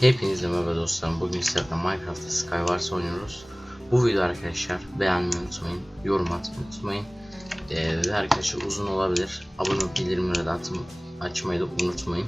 Hepinize merhaba dostlarım. Bugün sizlerle Minecraft'ta Skywars oynuyoruz. Bu video arkadaşlar beğenmeyi unutmayın, yorum atmayı unutmayın. Ee, ve arkadaşlar uzun olabilir. Abone bildirimleri de atım, açmayı da unutmayın.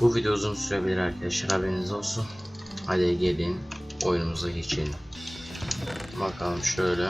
Bu video uzun sürebilir arkadaşlar haberiniz olsun. Hadi gelin oyunumuza geçelim. Bakalım şöyle.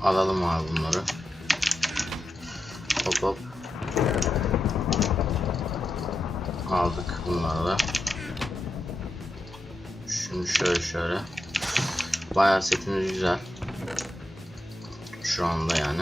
Alalım abi bunları. Hop hop. Aldık bunları da. Şunu şöyle şöyle. Bayağı setimiz güzel. Şu anda yani.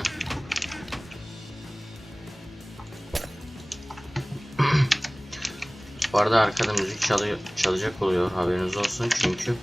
Bu arada arkada müzik çalıyor, çalacak oluyor haberiniz olsun çünkü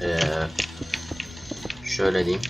ee, şöyle diyeyim.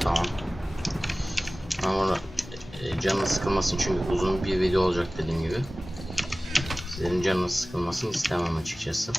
Tamam. Ama e, canınız sıkılmasın çünkü uzun bir video olacak dediğim gibi. Sizlerin canınız sıkılmasını istemem açıkçası.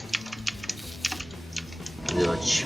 Hadi aç.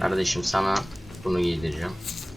Kardeşim sana bunu giydireceğim.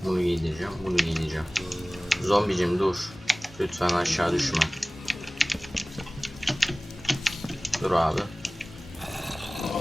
Bunu giydireceğim. Bunu giydireceğim. Zombicim dur. Lütfen aşağı düşme. Dur abi.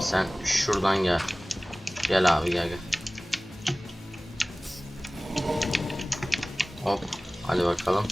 Sen şuradan gel. Gel abi gel gel. Hop. Hadi bakalım.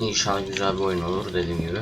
İnşallah güzel bir oyun olur dediğim gibi.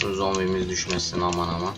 Zombimiz düşmesin aman aman.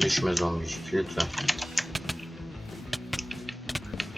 Düşme zombicik lütfen.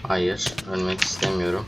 Hayır, ölmek istemiyorum.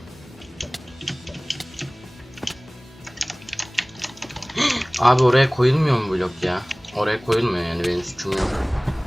Abi oraya koyulmuyor mu blok ya? Oraya koyulmuyor yani benim suçum yok.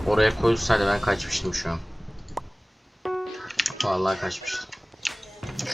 Oraya koyulsaydı ben kaçmıştım şu an. Vallahi kaçmıştım.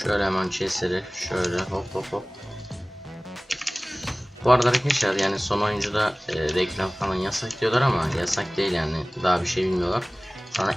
Şöyle hemen chestleri şöyle hop hop hop. Bu arada arkadaşlar yani son oyuncuda e, reklam falan yasak diyorlar ama yasak değil yani daha bir şey bilmiyorlar. Sana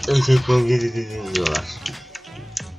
diyorlar.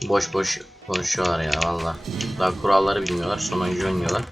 Boş boş konuşuyorlar ya valla. Daha kuralları bilmiyorlar son oyuncu oynuyorlar.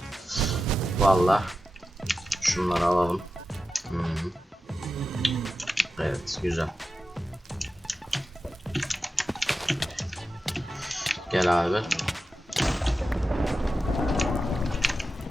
Valla. Şunları alalım. Hmm. Evet güzel. Gel abi.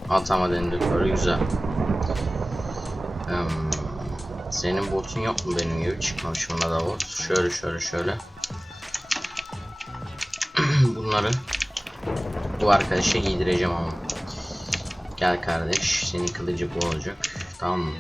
Atama dendikleri güzel. Hmm. Senin botun yok mu benim gibi çıkmamış bunda da bot. Şöyle şöyle şöyle. Bunları bu arkadaşa giydireceğim ama. Gel kardeş, senin kılıcı bu olacak. Tamam mı?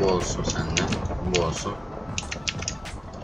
Bu olsun sende. Bu olsun.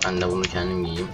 Ben de bunu kendim giyeyim.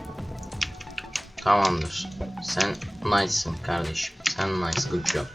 Tamamdır. Sen nice'sın kardeşim. Sen nice, good job.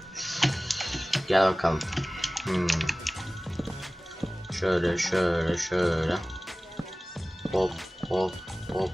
Gel bakalım. Hmm. Şöyle, şöyle, şöyle. Hop, hop, hop.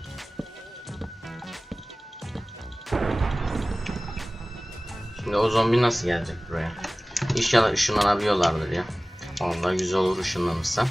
Şimdi o zombi nasıl gelecek buraya? İnşallah ışınlanabiliyorlardır ya. Vallahi güzel olur ışınlanırsa.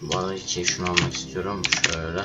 Bu arada içi şunu almak istiyorum. Şöyle.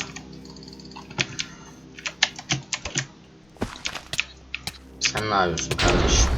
Sen ne yapıyorsun kardeşim?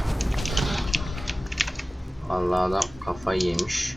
Vallahi adam kafayı yemiş.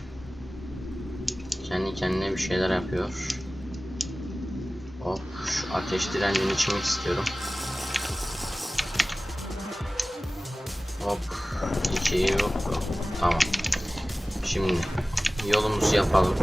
Kendi kendine bir şeyler yapıyor. Of şu ateş direncini içmek istiyorum. Hop. İyi yok. Tamam. Şimdi yolumuzu yapalım.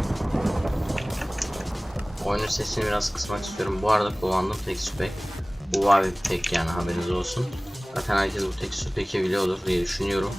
Oyunun sesini biraz kısmak istiyorum. Bu arada kullandığım tek süpek. Bu var bir tek yani haberiniz olsun. Zaten herkes bu tek süpeki biliyordur diye düşünüyorum.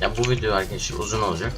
Ya bu video arkadaşlar uzun olacak.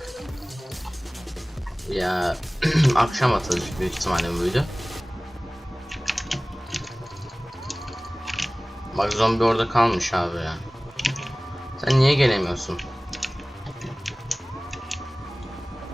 Ya akşam atılacak büyük ihtimalle bu video. Bak zombi orada kalmış abi ya. Sen niye gelemiyorsun?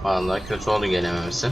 Vallahi kötü oldu gelememesi.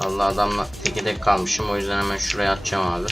Allah adamla teke tek kalmışım o yüzden hemen şuraya atacağım abi.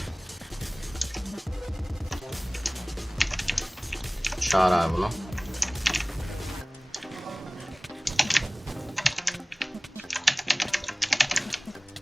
Çağır abi bunu.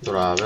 Dur abi.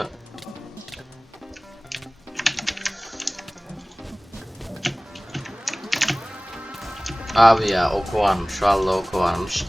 Abi ya oku varmış. Vallahi oku varmış.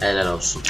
Helal olsun.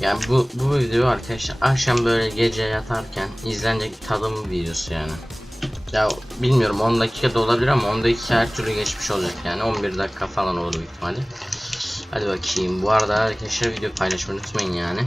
Yani bu bu video arkadaşlar akşam böyle gece yatarken izlenecek tadım videosu yani. Ya bilmiyorum 10 dakika da olabilir ama 10 dakika her türlü geçmiş olacak yani 11 dakika falan olur büyük ihtimalle. Hadi bakayım. Bu arada arkadaşlar video paylaşmayı unutmayın yani.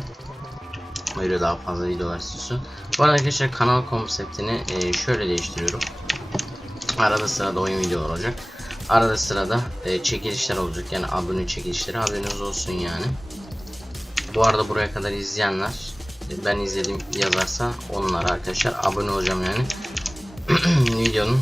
Böyle daha fazla videolar istiyorsun. Bu arada arkadaşlar kanal konseptini e, şöyle değiştiriyorum. Arada sırada oyun videolar olacak. Arada sırada e, çekilişler olacak. Yani abone çekilişleri haberiniz olsun yani. Bu arada buraya kadar izleyenler ben izledim yazarsa onlar arkadaşlar abone olacağım yani. Videonun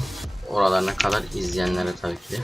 oralarına kadar izleyenlere tabii ki de.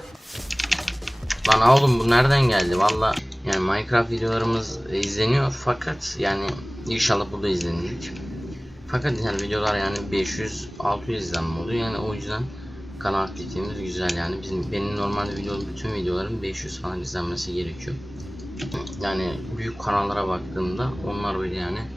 Lan oğlum bu nereden geldi? Valla yani Minecraft videolarımız izleniyor fakat yani inşallah bu da izlenecek. Fakat yani videolar yani 500 600 izlenme oluyor yani o yüzden kanal aktifliğimiz güzel yani bizim benim normalde video bütün videolarım 500 falan izlenmesi gerekiyor. Yani büyük kanallara baktığımda onlar böyle yani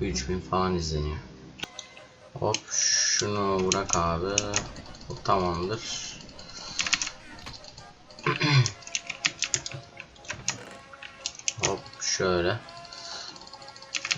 3000 falan izleniyor. Hop şunu bırak abi. O tamamdır. Hop şöyle.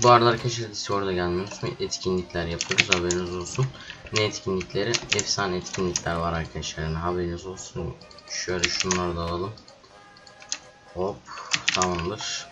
Bu arada arkadaşlar Discord'a unutmayın. Etkinlikler yapıyoruz haberiniz olsun. Ne etkinlikleri? Efsane etkinlikler var arkadaşlar. Haberiniz olsun. Şöyle şunları da alalım. Hop tamamdır.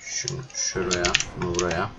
Şunu şuraya, bunu buraya.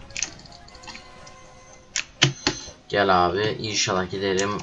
Gel abi inşallah gidelim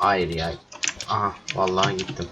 ayrı ya. Aha vallahi gittim.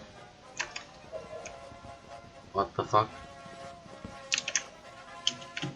What the fuck?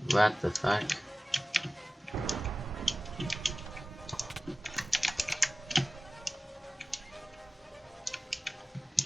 What the fuck?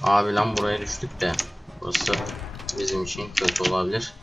Abi lan buraya düştük de. Burası bizim için kötü olabilir.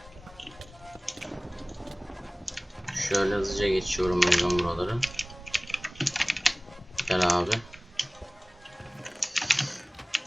Şöyle hızlıca geçiyorum o yüzden buraları. Gel abi.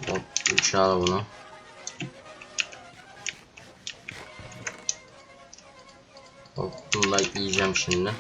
Hop uçağı bunu. Hop bunu da yiyeceğim şimdi.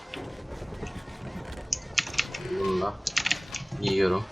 Bunu da yiyorum.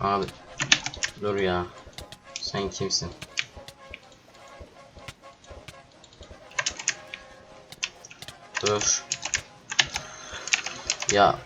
Abi dur ya. Sen kimsin? Dur. Ya.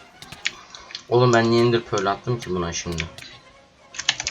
Oğlum ben niye ender pearl attım ki buna şimdi?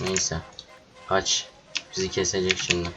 Neyse. Kaç. Bizi kesecek şimdi.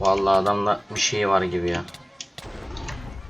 Vallahi adamda bir şey var gibi ya.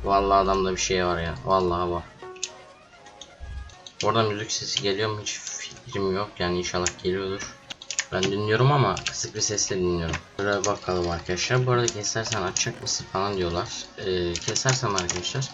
Vallahi adamda bir şey var ya. Vallahi var. Orada müzik sesi geliyor mu hiç fikrim yok yani inşallah geliyordur. Ben dinliyorum ama kısık bir sesle dinliyorum. Böyle bakalım arkadaşlar. Bu arada kesersen açacak mısın falan diyorlar. Ee, kesersem arkadaşlar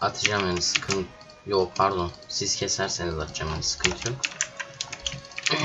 atacağım yani sıkıntı yok pardon. Siz keserseniz atacağım yani sıkıntı yok.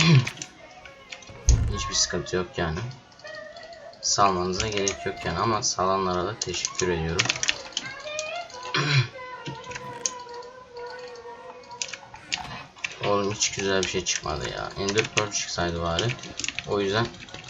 Hiçbir sıkıntı yok yani. Salmanıza gerek yok yani ama salanlara da teşekkür ediyorum. Oğlum hiç güzel bir şey çıkmadı ya. Ender Pearl çıksaydı bari. O yüzden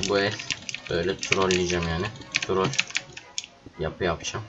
bu el böyle trolleyeceğim yani. Troll yapı yapacağım.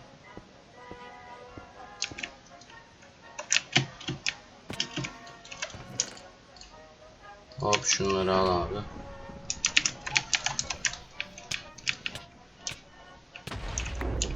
Hop şunları al abi.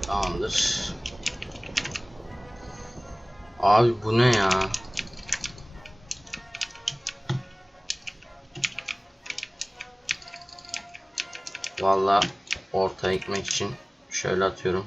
Tamamdır. Abi bu ne ya? Valla orta ekmek için şöyle atıyorum.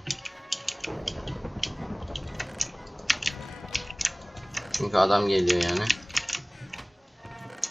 Çünkü adam geliyor yani.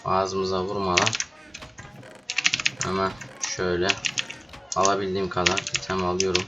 Ağzımıza vurmadan hemen şöyle alabildiğim kadar item alıyorum.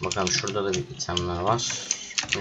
Bakalım şurada da bir itemler var.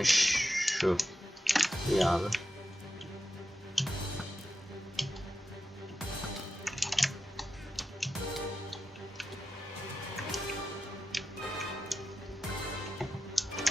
Şu iyi abi.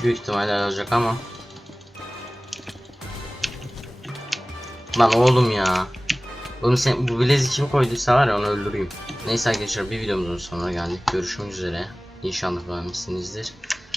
Büyük ihtimalle alacak ama. Lan oğlum ya. Oğlum sen bu bilezik kim koyduysa var ya onu öldüreyim. Neyse arkadaşlar bir videomuzun sonuna geldik. Görüşmek üzere. İnşallah beğenmişsinizdir.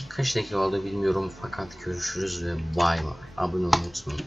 Kaç dakika oldu bilmiyorum fakat görüşürüz ve bay bay. Abone olmayı unutmayın.